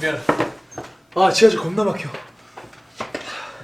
미안. 아 지하철 겁나 막혀.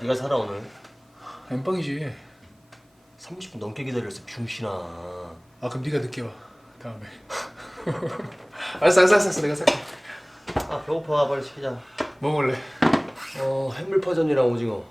네가 살아 오늘 엠빵이지. 30분 넘게 기다렸어 병신아 아 그럼 네가 늦게 와. 다음에. 알았어 알았어 알았어 내가 살게. 아 배고파 빨리 시키자 뭐 먹을래? 어 해물파전이랑 오징어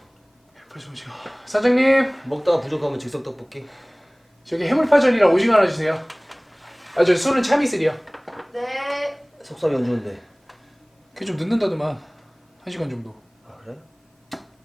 해물파전 오징어. 사장님 먹다가 부족하면 즉석 떡볶이 저기 해물파전이랑 오징어 하나 주세요. 아 저 술은 참이슬이요. 네. 속삼이 언제인데 그게 좀 늦는다더만. 한 시간 정도. 아 그래?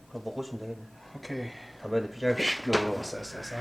그럼 먹고 있으면 되겠네 오케이. 담배도 피자 시켜 알았어 알았어 알았어.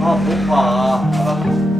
아 배고파 아.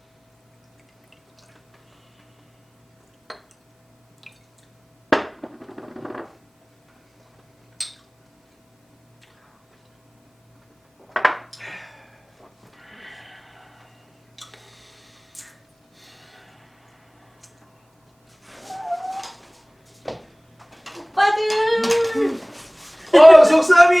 어 속삼이.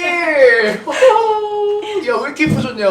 야왜 이렇게 이뻐졌냐?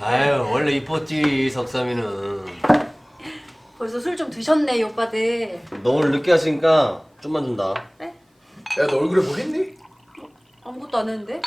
아유 원래 이뻤지 석삼이는 벌써 술 좀 드셨네, 이 오빠들. 너 오늘 늦게 왔으니까 좀만 준다 네? 야 너 얼굴에 뭐 했니? 아무것도 안 했는데?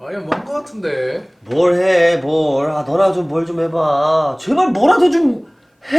아니야 뭐한거 같은데. 뭘 해, 뭘. 아, 너나 좀 뭘 좀 해봐. 제발 뭐라도 좀 해!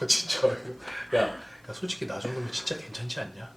아, 진짜. 야, 야 솔직히 나 정도면 진짜 괜찮지 않냐?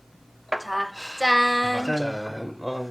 자, 짠. 짠. 어,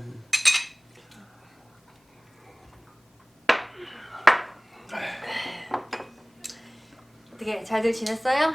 어떻게 잘들 지냈어요?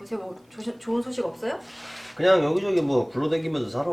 요새 뭐 조, 좋은 소식 없어요? 그냥 여기저기 뭐 굴러다니면서 살아.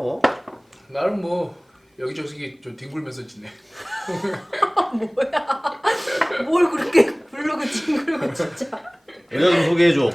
나는 뭐 여기저기 좀 뒹굴면서 지내. 뭐야? 뭘 그렇게 부르고 징그르고 진짜. 여자 좀 소개해줘.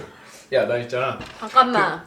야, 나 있잖아. 잠깐만.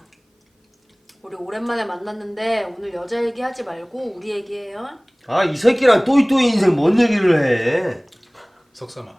우리 오랜만에 만났는데 오늘 여자 얘기 하지 말고 우리 얘기해요. 아, 이 새끼랑 또이또이 인생 뭔 얘기를 해? 석삼아,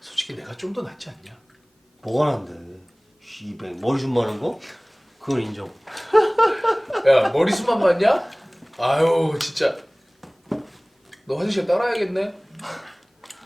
솔직히 내가 좀 더 낫지 않냐? 뭐가 난데? 씨백 머리 좀 마른 거? 그건 인정. 야, 머리숱만 봤냐? 아유, 진짜. 너 화장실 따라야겠네.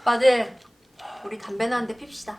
오빠들, 우리 담배나 한 대 핍시다.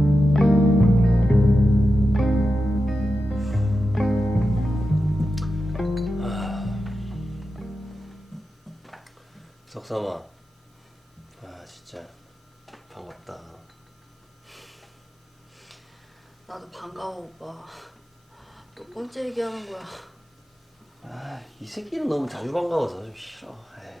새끼는 너무 자주 반가워서 좀 싫어. 에휴.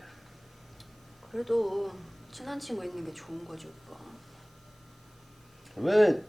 그래도 친한 친구 있는 게 좋은 거지 오빠. 왜,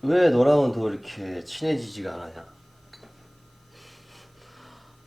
왜 너랑은 더 이렇게 친해지지가 않았냐?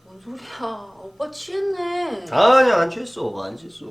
뭔 소리야? 오빠 취했네. 아니야, 안 취했어. 안 취했어.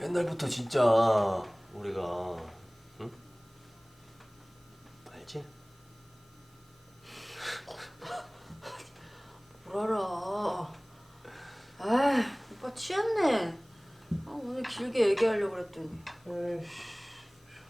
옛날부터 진짜 우리가, 응? 알지? 뭘 알아? 에이, 오빠 취했네. 아, 오늘 길게 얘기하려고 그랬더니.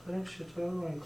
화장실 들어가니까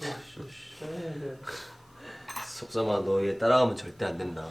속삼아, 너 얘 따라가면 절대 안 된다.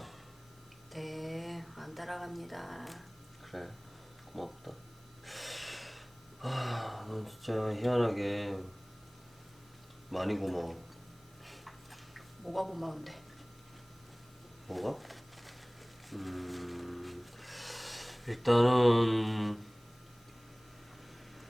네, 안 따라갑니다. 그래, 고맙다. 아, 넌 진짜 희한하게 많이 고마워. 뭐가 고마운데? 뭐가? 음, 일단은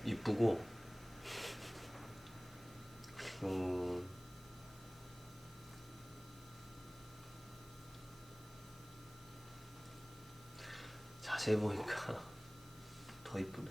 이쁘고, 음, 자세히 보니까 더 이쁘네.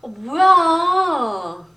어, 뭐야?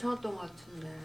괜찮았던 것 같은데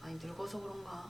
많이 늙어서 그런가?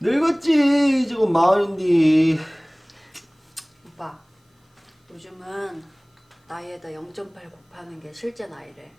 늙었지 지금 마흔인데 오빠 요즘은 나이에다 0.8 곱하는 게 실제 나이래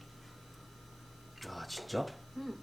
아 진짜? 응.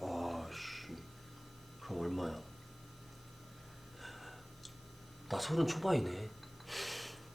와씨 그럼 얼마야? 나 서른 초반이네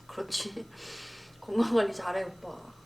그렇지 건강관리 잘해 오빠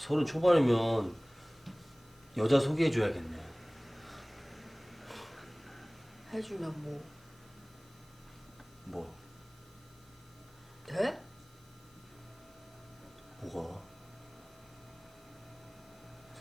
서른 초반이면 여자 소개해줘야겠네 해주면 뭐 뭐 돼? 뭐가?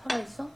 살아있어?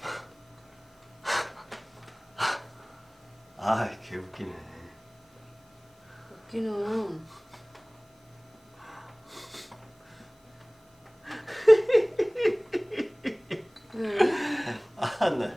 아 개웃기네 웃기는 왜? 아나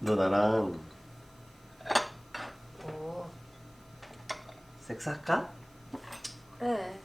너 나랑 뭐 섹스할까? 그래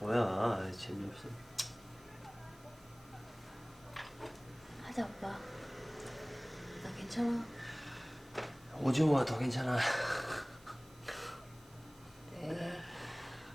뭐야 재미없어. 하자 오빠 나 괜찮아. 오징어가 더 괜찮아 네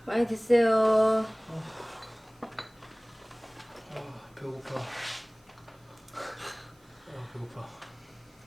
많이 드세요 아 배고파. 아 배고파.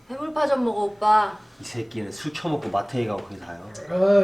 해물파전 먹어 오빠 이 새끼는 술 처먹고 마트에 가고 그게 다요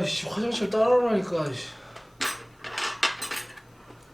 아씨 화장실 따라오라니까. 씨.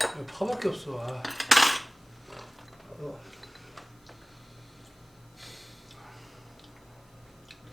야, 파밖에 없어. 아. 어,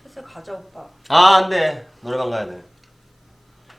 슬슬 가자 오빠 아 안돼 노래방 가야 돼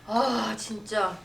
아 진짜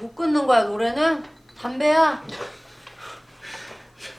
못 끊는 거야 노래는? 담배야?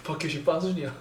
밖에 씨 빤순이야.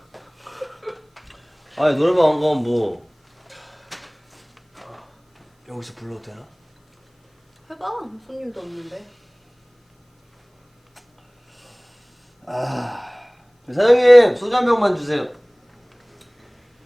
아니 노래방 안 가면 뭐 여기서 불러도 되나? 해봐 손님도 없는데 사장님 소주 한 병만 주세요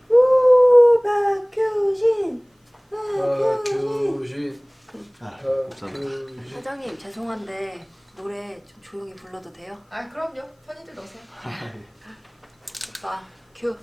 우 박효신 아 교신. 아아 감사합니다 교신. 사장님 죄송한데 노래 좀 조용히 불러도 돼요? 아 그럼요. 편히들 넣으세요. 오빠 큐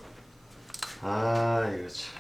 아 이거 참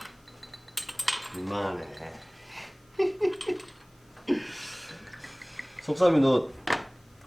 민망하네 속삼이 너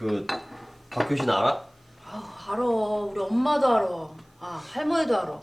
그 박효신 알아? 아, 알아 우리 엄마도 알아 아 할머니도 알아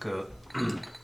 그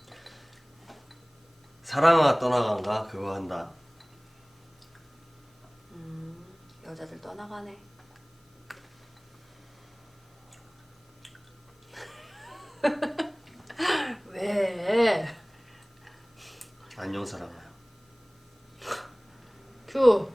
사랑아 떠나간가? 그거 한다. 음 여자들 떠나가네. 왜? 안녕 사랑아 큐.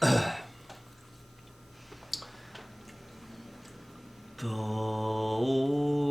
떠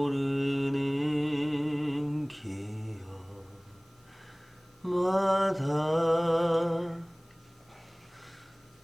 기억마다.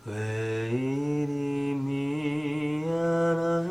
왜 이리 미안하니?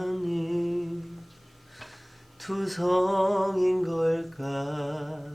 투성인 걸까?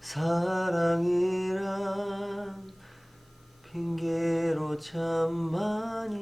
사랑이란 핑계로 참많이도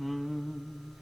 음,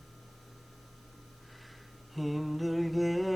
힘들겠지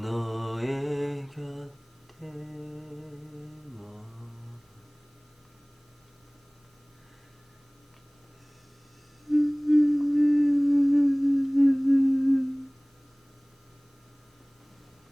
너의 곁에 뭐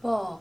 오빠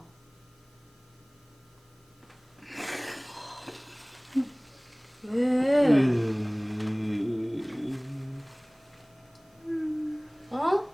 왜? 어?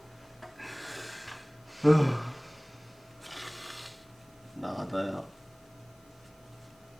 나가다야.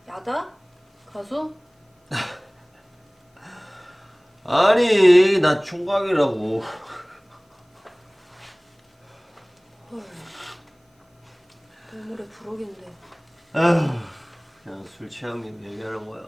야다? 가수? 아니 나 총각이라고. 헐. 부록인데 아휴, 그냥 술 취한 김에 얘기하는 거야.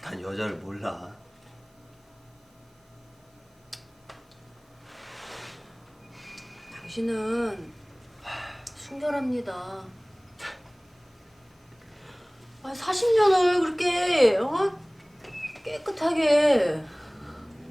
난 여자를 몰라 당신은 순결합니다. 아, 40년을 그렇게 어? 깨끗하게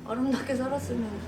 아름답게 살았으면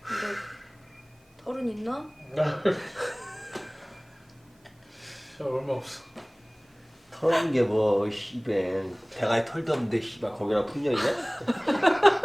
근데 털은 있나? 야, 얼마 없어. 털은 게뭐 씨발 대가에 털도 없는데 씨발 거기랑 풍년이냐?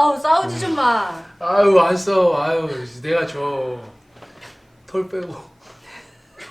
아우 싸우지 좀 마. 아유 안 써. 아유 내가 저 털 빼고.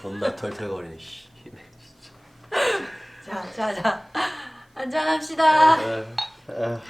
존나 털털거리네 씨. 자, 자, 자. 한잔 합시다. 아, 그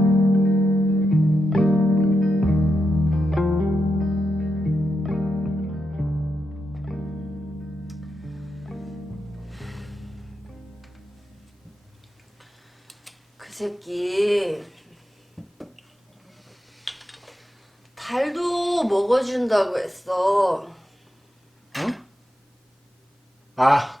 아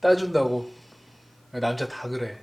따준다고. 남자 다 그래.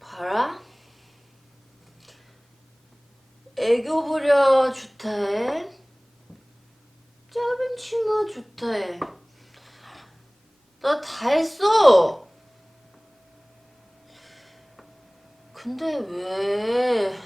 봐라. 애교 부려 좋다 해. 짧은 치마 좋다 해. 나 다 했어. 근데 왜?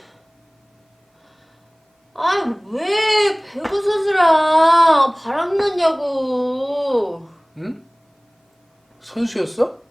아니 왜 배구 선수랑 바람 났냐고. 응? 선수였어?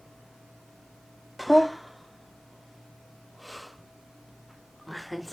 아니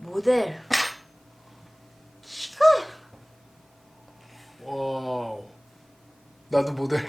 모델 키가 와우. 나도 모델.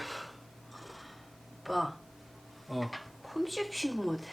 오빠 어. 홈쇼핑 모델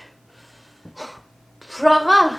브라가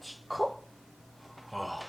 D컵? 아.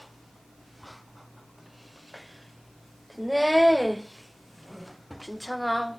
근데 괜찮아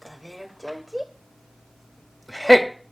나 매력 쩔지? 핵.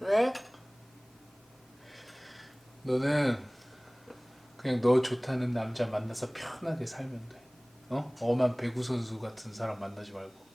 왜? 너는 그냥 너 좋다는 남자 만나서 편하게 살면 돼. 어? 엄한 배구 선수 같은 사람 만나지 말고.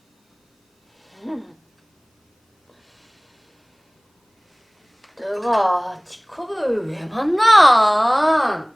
내가 D컵을 왜 만나?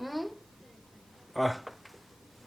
응? 아.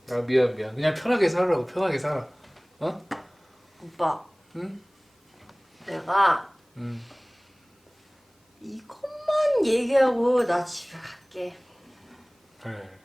아 미안 미안. 그냥 편하게 살라고 편하게 살아. 어? 오빠 응? 내가 응. 이것만 얘기하고 나 집에 갈게. 그래.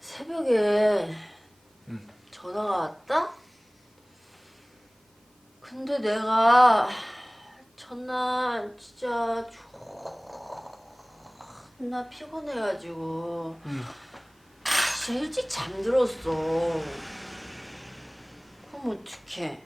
새벽에 응. 전화가 왔다? 근데 내가 전날 진짜 존나 피곤해가지고 응. 진짜 일찍 잠들었어. 그럼 어떡해?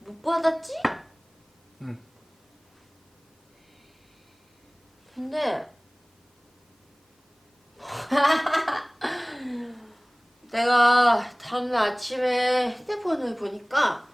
못 받았지? 응. 근데 내가 다음날 아침에 휴대폰을 보니까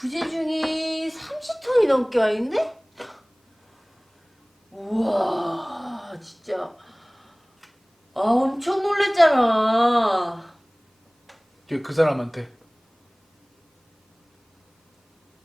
부재중이 30통이 넘게 와 있네? 우와 진짜 아 엄청 놀랬잖아 그- 그 사람한테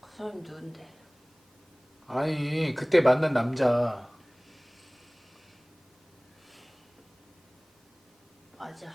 그 사람이 누군데? 아니 그때 만난 남자 맞아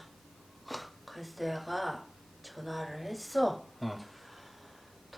그래서 내가 전화를 했어 어.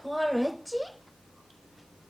통화를 했지?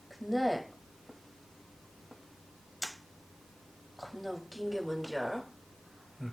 근데 겁나 웃긴 게 뭔지 알아? 응.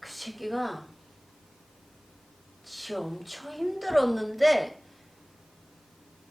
그 새끼가 지 엄청 힘들었는데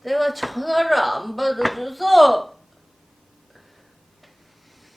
내가 전화를 안 받아줘서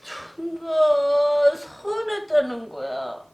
존나 서운했다는 거야.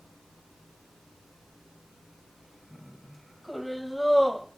그래서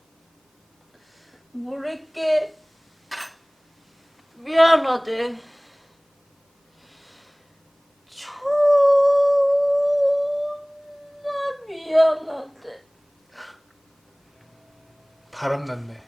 모를게 미안하대. 존나 미안하대. 바람났네.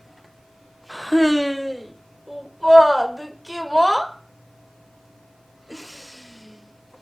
오빠 느낌 와?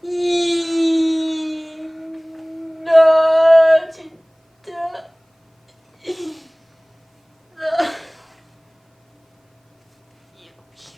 이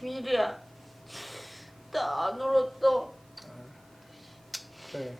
비밀이야 나 안 울었어 그래.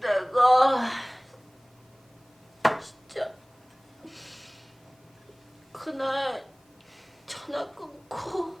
내가 진짜 그날 전화 끊고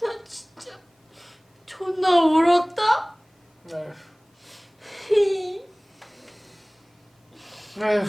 나 진짜 존나 울었다. 아휴. 히. 아휴.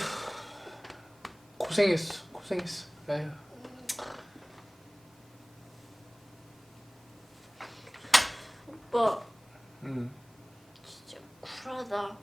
고생했어. 고생했어. 아휴. 오빠 응. 진짜 쿨하다.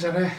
한잔해.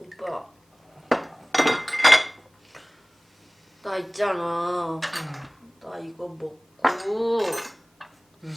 오빠 나 있잖아. 나 이거 먹고 응.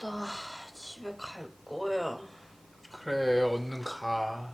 나 집에 갈 거야. 그래. 얼른 가.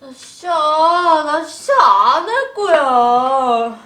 나 진짜 나 진짜 안 할 거야.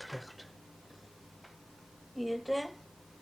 그래 그래. 이해돼?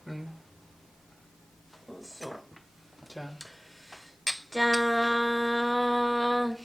응. 알았어. 자. 짠.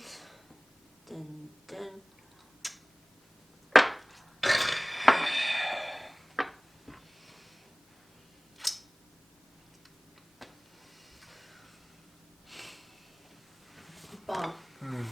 짠짠. 오빠, 응.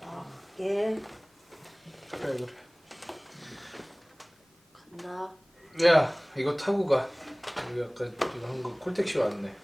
나갈게. 그래 그래. 간다. 야 이거 타고 가. 여기 아까 이거 한 거 콜택시 왔네.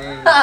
응.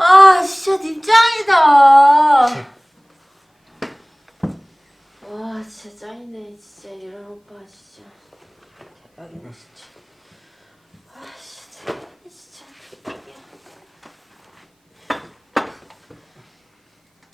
아, 진짜 님 짱이다. 와, 진짜 짱이네. 진짜 이런 오빠 진짜 대박이네 진짜. 아, 진짜 진짜 대박이야.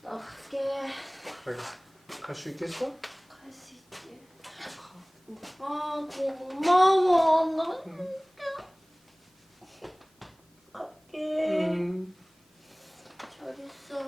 나 갈게. 그래. 갈수 있겠어? 아, 고마워. 나 진짜. 갈게. 응. 잘 있어.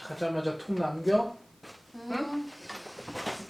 가자마자 통 남겨? 응.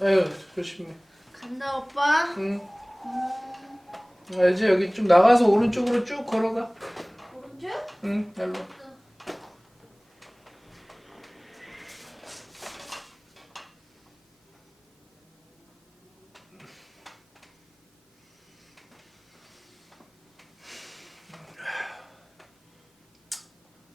아유 조심해. 간다 오빠. 응. 알지 여기 좀 나가서 오른쪽으로 쭉 걸어가. 오른쪽? 응. 일로.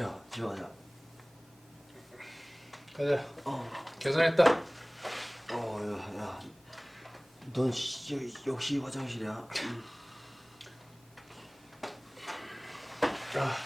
야 집에 가자 가자. 어. 계산했다. 어 야 야넌 역시 화장실이야 응. 아,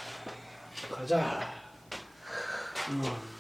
가자. never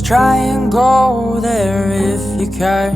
Just try and go there if you can.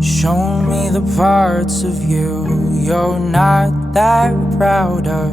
Show me the parts of you you're not that proud of.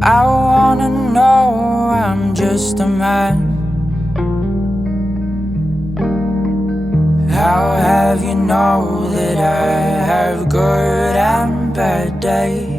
I wanna know I'm just a man. How have you know that I have good and bad days?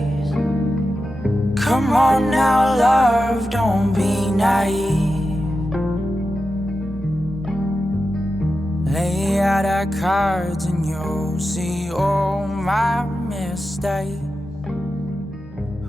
Come on now, love, don't be naive. Lay out our cards and you'll see all my mistakes.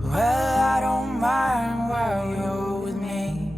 Well, I don't mind while you're with me.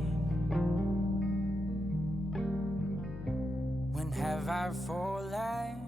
When have I fallen